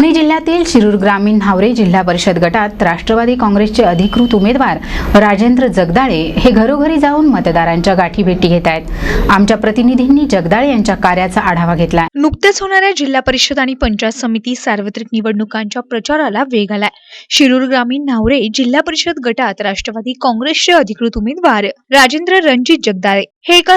पुणे जिल्ह्यातील शिरूर ग्रामीण हावरे जिल्हा परिषद गटात राष्ट्रवादी काँग्रेसचे अधिकृत उमेदवार राजेंद्र जगदाळे हे घरोघरी जाऊन मतदारांच्या गाठी भेटी घेत आहेत. आमच्या प्रतिनिधींनी जगदाळे यांच्या कार्याचा आढावा घेतला नुकत्याच होणाऱ्या जिल्हा परिषद आणि पंचायत समिती सार्वत्रिक निवडणुकांच्या प्रचाराला वेग आलाय. शिरूर ग्रामीण नावरे जिल्हा परिषद गटात राष्ट्रवादी काँग्रेसचे अधिकृत उमेदवार राजेंद्र रणजित जगदाळे हे एका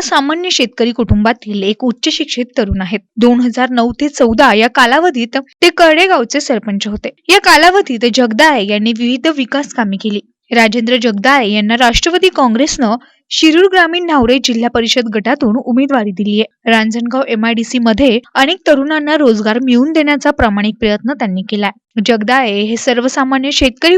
सामान्य शेतकरी कुटुंबातील एक उच्च शिक्षित तरुण आहेत. दोन हजार नऊ ते चौदा या कालावधीत ते कडेगाव गावचे सरपंच होते. या कालावधीत जगदाळे यांनी विविध विकास कामे केली. राजेंद्र जगदाळे यांना राष्ट्रवादी काँग्रेसनं शिरूर ग्रामीण नावरे जिल्हा परिषद गटातून उमेदवारी दिली आहे. रांजणगाव एमआयडीसी मध्ये अनेक तरुणांना रोजगार मिळवून देण्याचा प्रामाणिक प्रयत्न त्यांनी केलाय जगदाळे हे सर्वसामान्य शेतकरी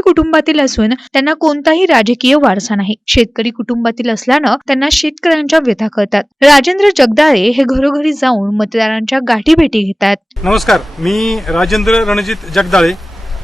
कुटुंबातील असून त्यांना कोणताही राजकीय वारसा नाही. शेतकरी कुटुंबातील असल्यानं त्यांना शेतकऱ्यांच्या व्यथा कळतात. राजेंद्र जगदाळे हे घरोघरी जाऊन मतदारांच्या गाठी भेटी घेतात. नमस्कार मी राजेंद्र रणजित जगदाळे.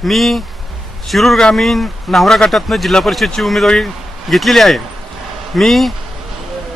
मी शिरूर ग्रामीण नावरा गटातनं जिल्हा परिषदची उमेदवारी घेतलेली आहे. मी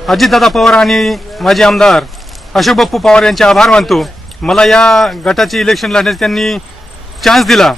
अजितदादा पवार आणि माजी आमदार अशोक बाप्पू पवार यांचे आभार मानतो. मला या गटाचे इलेक्शन लढण्यास त्यांनी चान्स दिला.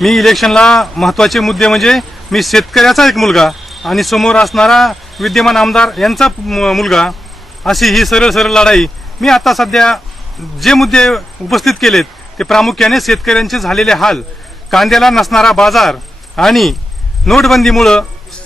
मी इलेक्शनला महत्त्वाचे मुद्दे म्हणजे मी शेतकऱ्याचा एक मुलगा आणि समोर असणारा विद्यमान आमदार यांचा मुलगा अशी ही सरळ सरळ लढाई मी आता सध्या जे मुद्दे उपस्थित केलेत ते प्रामुख्याने शेतकऱ्यांचे झालेले हाल कांद्याला नसणारा बाजार आणि नोटबंदीमुळं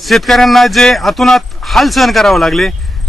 शेतकऱ्यांना जे अतोनात हाल सहन करावे लागले.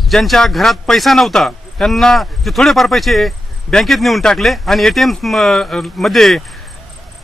ज्यांच्या घरात पैसा नव्हता त्यांना ते थोडेफार पैसे बँकेत नेऊन टाकले आणि एटीएममध्ये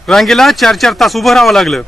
रांगेला चार चार तास उभं राहावं लागलं.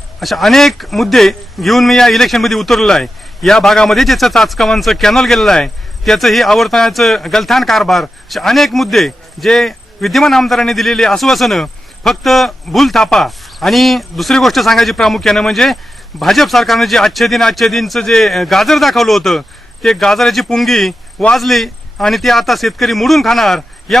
अशा अनेक मुद्दे घेऊन मी या इलेक्शनमध्ये उतरलेलो आहे. या भागामध्ये ज्याचं चाचकावांचं कॅनॉल गेलेलं आहे त्याचं ही आवर्तनाचं गलथान कारभार असे अनेक मुद्दे जे विद्यमान आमदारांनी दिलेले आश्वासनं फक्त भूल थापा. आणि दुसरी गोष्ट सांगायची प्रामुख्यानं म्हणजे भाजप सरकारनं जे आच्छेदिन दिन दिनचं जे गाजर दाखवलं होतं ते गाजराची पुंगी वाजली आणि ते आता शेतकरी मोडून खाणार या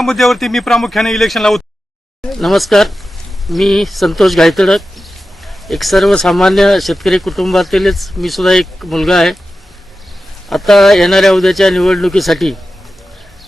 मुद्द्यावरती मी प्रामुख्याने इलेक्शनला उत- नमस्कार. मी संतोष गायतडक. एक सर्वसामान्य शेतकरी कुटुंबातीलच मी सुद्धा एक मुलगा आहे. आता येणाऱ्या उद्याच्या निवडणुकीसाठी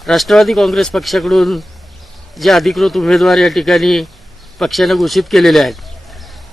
राष्ट्रवादी काँग्रेस पक्षाकडून जे अधिकृत उमेदवार या ठिकाणी पक्षानं घोषित केलेले आहेत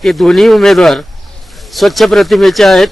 ते दोन्ही उमेदवार स्वच्छ प्रतिमेचे आहेत.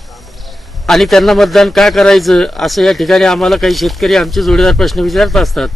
आणि त्यांना मतदान का करायचं असं या ठिकाणी आम्हाला काही शेतकरी आमचे जोडीदार प्रश्न विचारत असतात.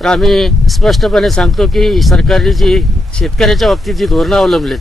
तर आम्ही स्पष्टपणे सांगतो की सरकारने जी शेतकऱ्याच्या बाबतीत जी धोरणं अवलंबलेत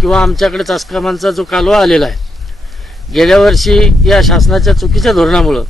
किंवा आमच्याकडे चासकामांचा जो कालवा आलेला आहे गेल्या वर्षी या शासनाच्या चुकीच्या धोरणामुळं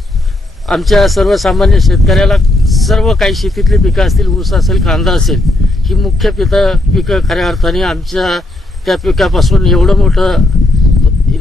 आमच्या सर्वसामान्य शेतकऱ्याला सर्व काही शेतीतली पिकं असतील ऊस असेल कांदा असेल ही मुख्य पिकं पिकं खऱ्या अर्थाने आमच्या त्या पिकापासून एवढं मोठं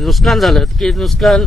नुकसान झालं की नुकसान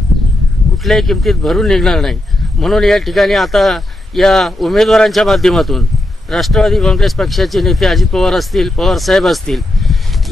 कुठल्याही किमतीत भरून निघणार नाही. म्हणून या ठिकाणी आता या उमेदवारांच्या माध्यमातून राष्ट्रवादी काँग्रेस पक्षाचे नेते अजित पवार असतील पवार साहेब असतील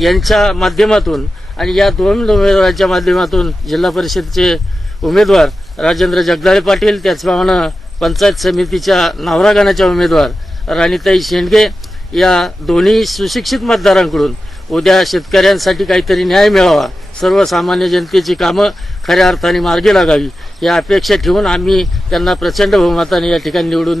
यांच्या माध्यमातून आणि या दोन उमेदवारांच्या माध्यमातून जिल्हा परिषदचे उमेदवार राजेंद्र जगदाळे पाटील त्याचप्रमाणे पंचायत समितीच्या नावरागाणाच्या उमेदवार राणीताई शेंडगे या दोन्ही सुशिक्षित मतदारांकडून उद्या शेतकऱ्यांसाठी काहीतरी न्याय मिळावा सर्वसामान्य जनतेची कामं खऱ्या अर्थाने मार्गी लागावी. या अपेक्षा ठेवून आम्ही त्यांना प्रचंड बहुमताने या ठिकाणी निवडून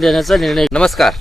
देण्याचा निर्णय नमस्कार.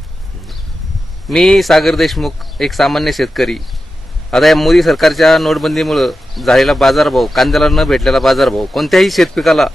मी सागर देशमुख एक सामान्य शेतकरी. आता या मोदी सरकारच्या नोटबंदीमुळं झालेला बाजारभाव कांद्याला न भेटलेला बाजारभाव कोणत्याही शेतपिकाला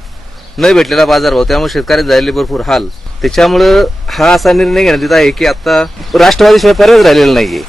न भेटलेला बाजारभाव त्यामुळे शेतकऱ्यांचे झालेले भरपूर हाल. त्याच्यामुळं हा असा निर्णय घेण्यात येत आहे की आता राष्ट्रवादीशिवाय पर्यायच राहिलेला नाहीये.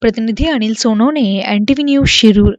प्रतिनिधी अनिल सोनवणे एन न्यूज शिरूर.